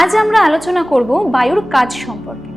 আজ আমরা আলোচনা করব বায়ুর কাজ সম্পর্কে।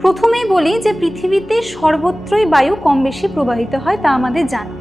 প্রথমেই বলি যে পৃথিবীতে সর্বত্রই বায়ু কম বেশি প্রবাহিত হয় তা আমাদের জানা।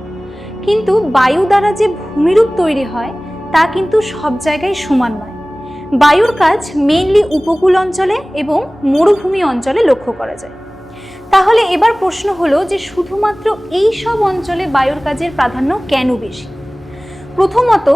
কিন্তু বায়ু দ্বারা যে ভূমিরূপ তৈরি হয়, তা কিন্তু সব জায়গায় সমান নয়। বায়ুর কাজ মেইনলি উপকূল অঞ্চলে এবং মরুভূমি অঞ্চলে লক্ষ্য করা যায়। তাহলে এবার প্রশ্ন হলো যে শুধুমাত্র এই সব অঞ্চলে বায়ুর কাজের প্রাধান্য কেন বেশি? প্রথমত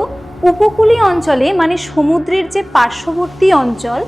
উপকূলীয় অঞ্চলে মানে সমুদ্রের যে পার্শ্ববর্তী অঞ্চল,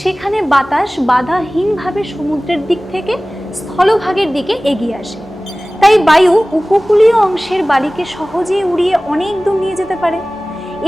সেখানে বাতাস বাধাহীনভাবে সমুদ্রের দিক থেকে, স্থলভাগের দিকে এগিয়ে আসে। তাই বায়ু উপকূলীয় অংশের বালিকে সহজেই উড়িয়ে অনেক দূর নিয়ে যেতে পারে।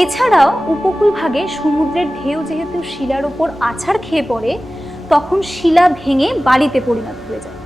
এছাড়াও উপকূল ভাগে সমুদ্রের ঢেউ যেহেতু শিলার ওপর আছাড় খেয়ে পড়ে, তখন শিলা ভেঙে বালিতে পরিণত হয়ে যায়,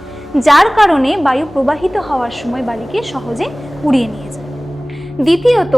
যার কারণে বায়ু প্রবাহিত হওয়ার সময় বালিকে সহজে উড়িয়ে নিয়ে যায়। দ্বিতীয়ত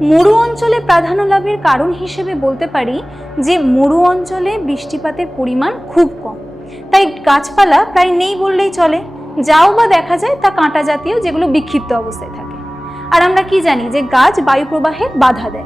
মরু অঞ্চলে প্রাধান্য লাভের কারণ হিসেবে বলতে পারি যে মরু অঞ্চলে বৃষ্টিপাতের পরিমাণ খুব কম। তাই গাছপালা প্রায় নেই বললেই চলে। যাও বা দেখা যায় তা কাঁটা জাতীয় যেগুলো বিক্ষিপ্ত অবস্থায় থাকে। আর আমরা কি জানি যে গাছ বায়ু প্রবাহে বাধা দেয়।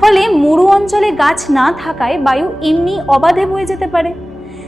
ফলে মরু অঞ্চলে গাছ না থাকায় বায়ু এমনি অবাধে বয়ে যেতে পারে।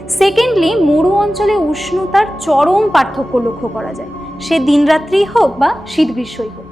সেকেন্ডলি মরু অঞ্চলে উষ্ণতার চরম পার্থক্য লক্ষ্য করা যায়। সে দিনরাত্রি হোক বা শীত গ্রীষ্মই হোক।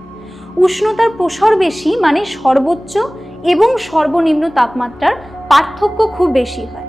উষ্ণতার প্রসর বেশি মানে সর্বোচ্চ এবং সর্বনিম্ন তাপমাত্রার পার্থক্য খুব বেশি হয়।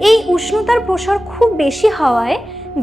এই উষ্ণতার প্রসর খুব বেশি হওয়ায়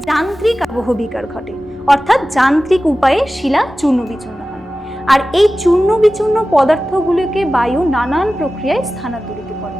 যান্ত্রিক আবহ বিকার ঘটে, অর্থাৎ যান্ত্রিক উপায়ে শিলা চূর্ণ বিচূর্ণ হয়। আর এই চূর্ণ বিচূর্ণ পদার্থগুলোকে বায়ু নানান প্রক্রিয়ায় স্থানান্তরিত করে।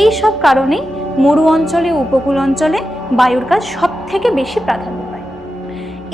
এই সব কারণে মরু অঞ্চলে, উপকূল অঞ্চলে বায়ুর কাজ সব থেকে বেশি প্রাধান্য পায়।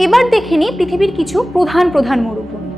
এবার দেখে নিই পৃথিবীর কিছু প্রধান প্রধান মরুভূমি।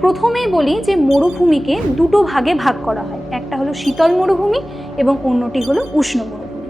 প্রথমেই বলি যে মরুভূমিকে দুটো ভাগে ভাগ করা হয়, একটা হলো শীতল মরুভূমি এবং অন্যটি হলো উষ্ণ মরুভূমি।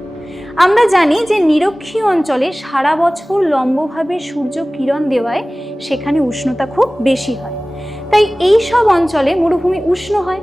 আমরা জানি যে নিরক্ষীয় অঞ্চলে সারা বছর লম্বভাবে সূর্য কিরণ দেওয়ায় সেখানে উষ্ণতা খুব বেশি হয়। তাই এই সব অঞ্চলে মরুভূমি উষ্ণ হয়।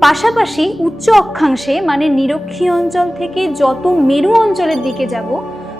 পাশাপাশি উচ্চ অক্ষাংশে মানে নিরক্ষীয় অঞ্চল থেকে যত মেরু অঞ্চলের দিকে যাব,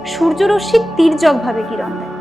সূর্যরশ্মি তির্যকভাবে কিরণ দেয়।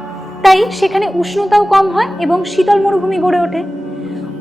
তাই সেখানে উষ্ণতাও কম হয় এবং শীতল মরুভূমি গড়ে ওঠে।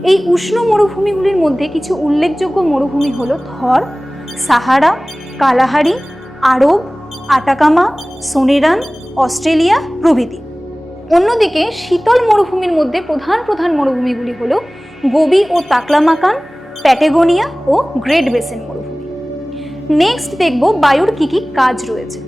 এই উষ্ণ মরুভূমিগুলির মধ্যে কিছু উল্লেখযোগ্য মরুভূমি হলো থর, সাহারা, কালাহারি, আরব, আটাকামা, সোনেরান, অস্ট্রেলিয়া প্রভৃতি। অন্যদিকে শীতল মরুভূমির মধ্যে প্রধান প্রধান মরুভূমিগুলি হল গোবি ও তাকলামাকান, প্যাটেগোনিয়া ও গ্রেট বেসেন মরুভূমি। নেক্সট দেখব বায়ুর কি কি কাজ রয়েছে।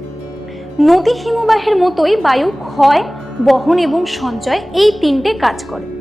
নদী হিমবাহের মতোই বায়ু ক্ষয়, বহন এবং সঞ্চয় এই তিনটে কাজ করে।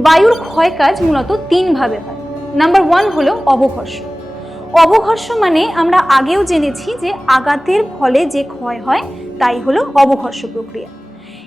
বায়ুর ক্ষয় কাজ মূলত তিনভাবে হয়। নাম্বার ওয়ান হলো অবঘর্ষ। অবঘর্ষ মানে আমরা আগেও জেনেছি যে আঘাতের ফলে যে ক্ষয় হয়, তাই হলো অবঘর্ষ প্রক্রিয়া।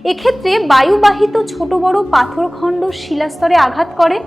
এক্ষেত্রে বায়ুবাহিত ছোট বড় পাথরখণ্ড শিলাস্তরে আঘাত করে,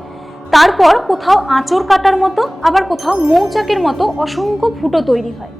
তারপর কোথাও আঁচড় কাটার মতো, আবার কোথাও মৌচাকের মতো অসংখ্য ফুটো তৈরি হয়।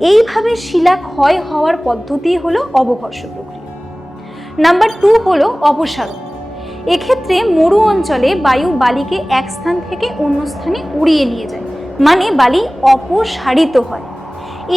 এইভাবে শিলা ক্ষয় হওয়ার পদ্ধতি হলো অবঘর্ষ প্রক্রিয়া। নাম্বার টু হলো অপসারণ। এক্ষেত্রে মরু অঞ্চলে বায়ু বালিকে এক স্থান থেকে অন্য স্থানে উড়িয়ে নিয়ে যায় মানে বালি অপসারিত হয়।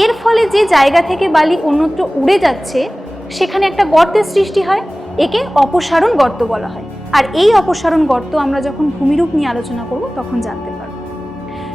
এর ফলে যে জায়গা থেকে বালি অন্যত্র উড়ে যাচ্ছে, সেখানে একটা গর্তের সৃষ্টি হয়, একে অপসারণ গর্ত বলা হয়। আর এই অপসারণ গর্ত আমরা যখন ভূমিরূপ নিয়ে আলোচনা করব, তখন জানতে পারব।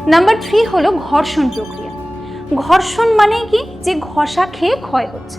নাম্বার থ্রি হলো ঘর্ষণ প্রক্রিয়া। ঘর্ষণ মানে কি? যে ঘষা খেয়ে ক্ষয় হচ্ছে।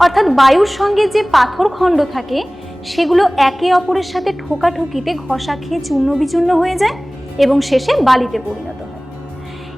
অর্থাৎ বায়ুর সঙ্গে যে পাথর খণ্ড থাকে সেগুলো একে অপরের সাথে ঠোকাঠুকিতে ঘষা খেয়ে চূর্ণ বিচূর্ণ হয়ে যায় এবং শেষে বালিতে পরিণত হয়।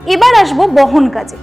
এবার আসব বহন কাজে।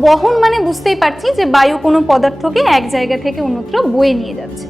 বহন মানে বুঝতেই পারছি যে বায়ু কোনো পদার্থকে এক জায়গা থেকে অন্যত্র বয়ে নিয়ে যাচ্ছে।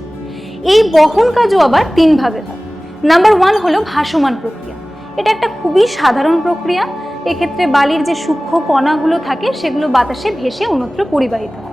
এই বহন কাজও আবার তিন তিনভাবে হয়। নাম্বার ওয়ান হলো ভাসমান প্রক্রিয়া। এটা একটা খুবই সাধারণ প্রক্রিয়া। এক্ষেত্রে বালির যে সূক্ষ্ম কণাগুলো থাকে, সেগুলো বাতাসে ভেসে অন্যত্র পরিবাহিত হয়।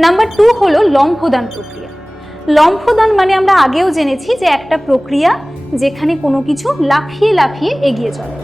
নাম্বার টু হলো লম্ফদান প্রক্রিয়া। লম্ফদান মানে আমরা আগেও জেনেছি যে একটা প্রক্রিয়া যেখানে কোনো কিছু লাফিয়ে লাফিয়ে এগিয়ে চলে।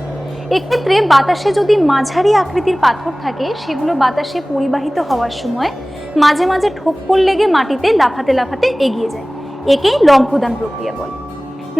এক্ষেত্রে বাতাসে যদি মাঝারি আকৃতির পাথর থাকে, সেগুলো বাতাসে পরিবাহিত হওয়ার সময় মাঝে মাঝে ঠোক্কর লেগে মাটিতে লাফাতে লাফাতে এগিয়ে যায়। একেই লম্ফদান প্রক্রিয়া বলে।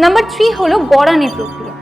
নাম্বার থ্রি হলো গড়ানে প্রক্রিয়া।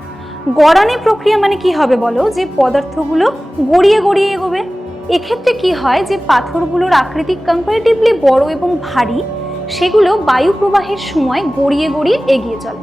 গড়ানে প্রক্রিয়া মানে কি হবে বলো? যে পদার্থগুলো গড়িয়ে গড়িয়ে এগোবে। এক্ষেত্রে কি হয় যে পাথরগুলোর আকৃতি কম্পারেটিভলি বড় এবং ভারী সেগুলো বায়ু প্রবাহের সময় গড়িয়ে গড়িয়ে এগিয়ে চলে।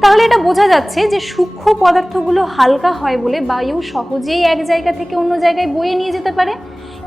তাহলে এটা বোঝা যাচ্ছে যে সূক্ষ্ম পদার্থগুলো হালকা হয় বলে বায়ু সহজেই এক জায়গা থেকে অন্য জায়গায় বয়ে নিয়ে যেতে পারে।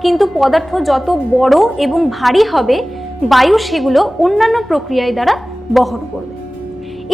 কিন্তু পদার্থ যত বড় এবং ভারী হবে, বায়ু সেগুলো অন্যান্য প্রক্রিয়ায় দ্বারা বহন করবে।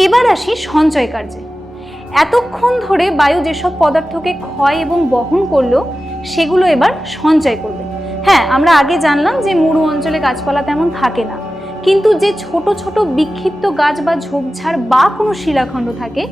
এবার আসি সঞ্চয় কার্যে। এতক্ষণ ধরে বায়ু যেসব পদার্থকে ক্ষয় এবং বহন করল, সেগুলো এবার সঞ্চয় করবে। হ্যাঁ আমরা আগে জানলাম যে মরু অঞ্চলে গাছপালা তেমন থাকে না। কিন্তু যে ছোট ছোট বিক্ষিপ্ত গাছ বা ঝোপঝাড় বা কোনো শিলাখণ্ড থাকে,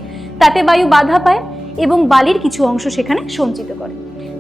তাতে বায়ু বাধা পায় এবং বালির কিছু অংশ সেখানে সঞ্চিত করে।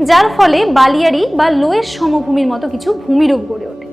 যার ফলে বালিয়ারি বা লোয়ের সমভূমির মতো কিছু ভূমিরূপ গড়ে ওঠে,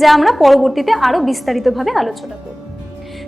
যা আমরা পরবর্তীতে আরও বিস্তারিতভাবে আলোচনা করব।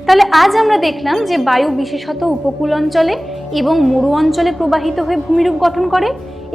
তাহলে আজ আমরা দেখলাম যে বায়ু বিশেষত উপকূল অঞ্চলে এবং মরু অঞ্চলে প্রবাহিত হয়ে ভূমিরূপ গঠন করে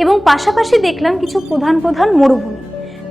এবং পাশাপাশি দেখলাম কিছু প্রধান প্রধান মরুভূমি।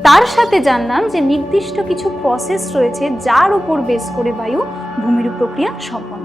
তার সাথে জানলাম যে নির্দিষ্ট কিছু প্রসেস রয়েছে যার উপর বেস করে বায়ু ভূমিরূপ প্রক্রিয়া সম্পন্ন